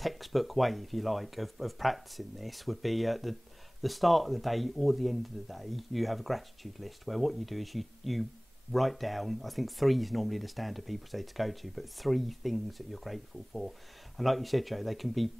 textbook way, if you like, of, of practicing this would be at the the start of the day or the end of the day. You have a gratitude list where what you do is you you write down. I think three is normally the standard people say to go to, but three things that you're grateful for. And like you said, Joe, they can be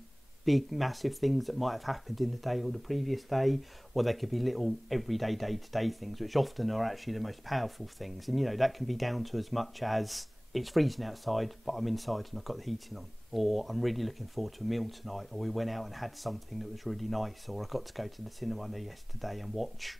big, massive things that might have happened in the day or the previous day, or they could be little everyday, day to day things, which often are actually the most powerful things. And you know, that can be down to as much as it's freezing outside, but I'm inside and I've got the heating on, or I'm really looking forward to a meal tonight, or we went out and had something that was really nice, or I got to go to the cinema yesterday and watch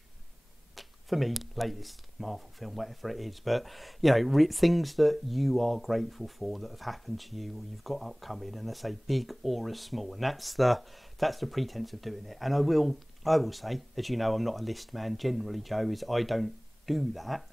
for me, latest Marvel film, whatever it is. But you know, things that you are grateful for that have happened to you or you've got upcoming, and I say big or as small, and that's the that's the pretense of doing it. And I will I will say, as you know, I'm not a list man. Generally, Joe is I don't do that,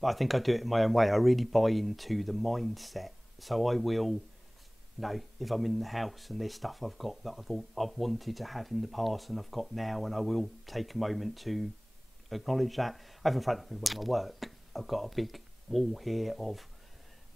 but I think I do it in my own way. I really buy into the mindset, so I will. You know, if I'm in the house and there's stuff I've got that I've I've wanted to have in the past and I've got now, and I will take a moment to acknowledge that. I have in front of me where I work, I've got a big wall here of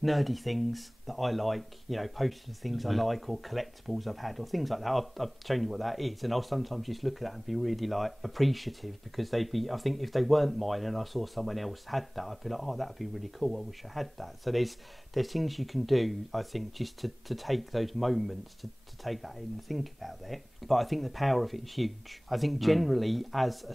nerdy things that I like, you know, posters of things mm-hmm. I like or collectibles I've had or things like that. I've, I've, shown you what that is, and I'll sometimes just look at that and be really like appreciative because they'd be. I think if they weren't mine and I saw someone else had that, I'd be like, oh, that'd be really cool. I wish I had that. So there's there's things you can do. I think just to to take those moments to to take that in and think about it. But I think the power of it is huge. I think mm. generally mm. as a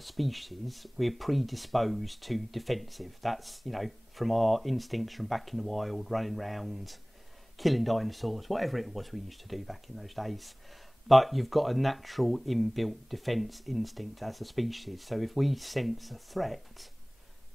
species we're predisposed to defensive. That's you know from our instincts from back in the wild, running around, killing dinosaurs, whatever it was we used to do back in those days. But you've got a natural inbuilt defense instinct as a species. So if we sense a threat,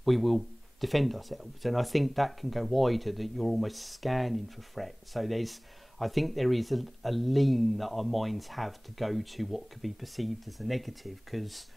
we will defend ourselves. And I think that can go wider that you're almost scanning for threat. So there's I think there is a, a lean that our minds have to go to what could be perceived as a negative because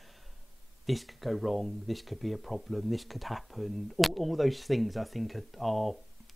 this could go wrong, this could be a problem, this could happen. All, all those things I think are, are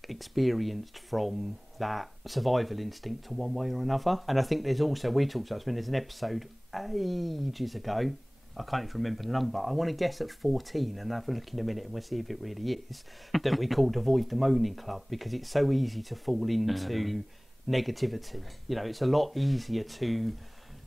experienced from that survival instinct to one way or another. And I think there's also, we talked about, I mean, there's an episode ages ago, I can't even remember the number. I want to guess at 14 and have a look in a minute and we'll see if it really is, that we called Avoid the Moaning Club because it's so easy to fall into negativity. You know, it's a lot easier to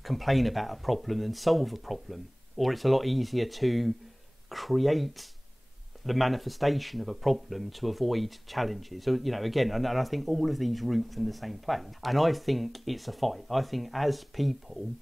complain about a problem than solve a problem or it's a lot easier to create the manifestation of a problem to avoid challenges. So, you know, again, and, and I think all of these root from the same place. And I think it's a fight. I think as people,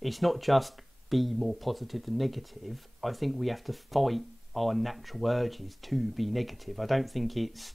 it's not just be more positive than negative. I think we have to fight our natural urges to be negative. I don't think it's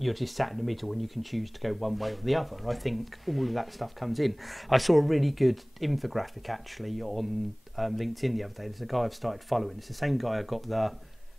you're just sat in the middle and you can choose to go one way or the other. I think all of that stuff comes in. I saw a really good infographic actually on um, LinkedIn the other day. There's a guy I've started following. It's the same guy I got the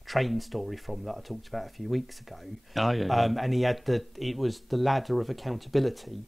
train story from that I talked about a few weeks ago. Oh yeah, um, and he had the it was the ladder of accountability,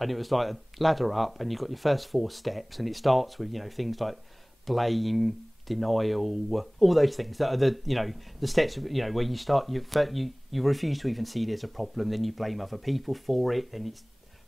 and it was like a ladder up, and you got your first four steps, and it starts with you know things like blame, denial, all those things that are the you know the steps you know where you start you you you refuse to even see there's a problem, then you blame other people for it, and it's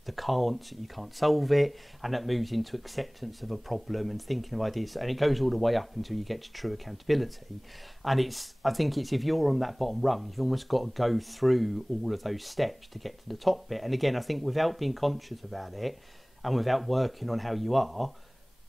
the can't you can't solve it, and that moves into acceptance of a problem and thinking of ideas, and it goes all the way up until you get to true accountability. And it's I think it's if you're on that bottom rung, you've almost got to go through all of those steps to get to the top bit. And again, I think without being conscious about it and without working on how you are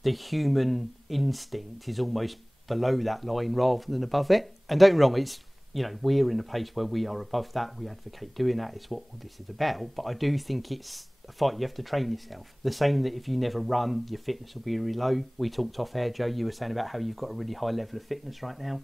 the human instinct is almost below that line rather than above it. And don't get wrong, it's you know we're in a place where we are above that. We advocate doing that. It's what all this is about. But I do think it's a fight. You have to train yourself. The same that if you never run, your fitness will be really low. We talked off air, Joe. You were saying about how you've got a really high level of fitness right now.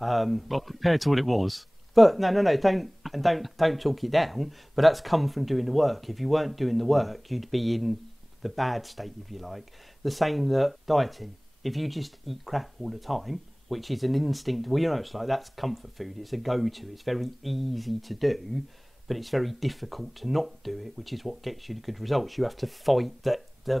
Um, well, compared to what it was. But no, no, no. Don't and don't don't talk it down. But that's come from doing the work. If you weren't doing the work, you'd be in the bad state, if you like. The same that dieting. If you just eat crap all the time, which is an instinct, well, you know, it's like that's comfort food. It's a go-to. It's very easy to do, but it's very difficult to not do it, which is what gets you the good results. You have to fight that the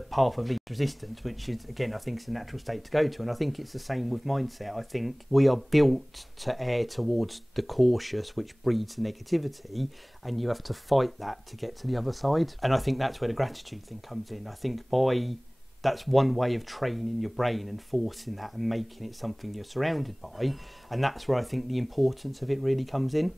path of least resistance, which is again, I think, is a natural state to go to. And I think it's the same with mindset. I think we are built to err towards the cautious, which breeds negativity, and you have to fight that to get to the other side. And I think that's where the gratitude thing comes in. I think by that's one way of training your brain and forcing that and making it something you're surrounded by. And that's where I think the importance of it really comes in.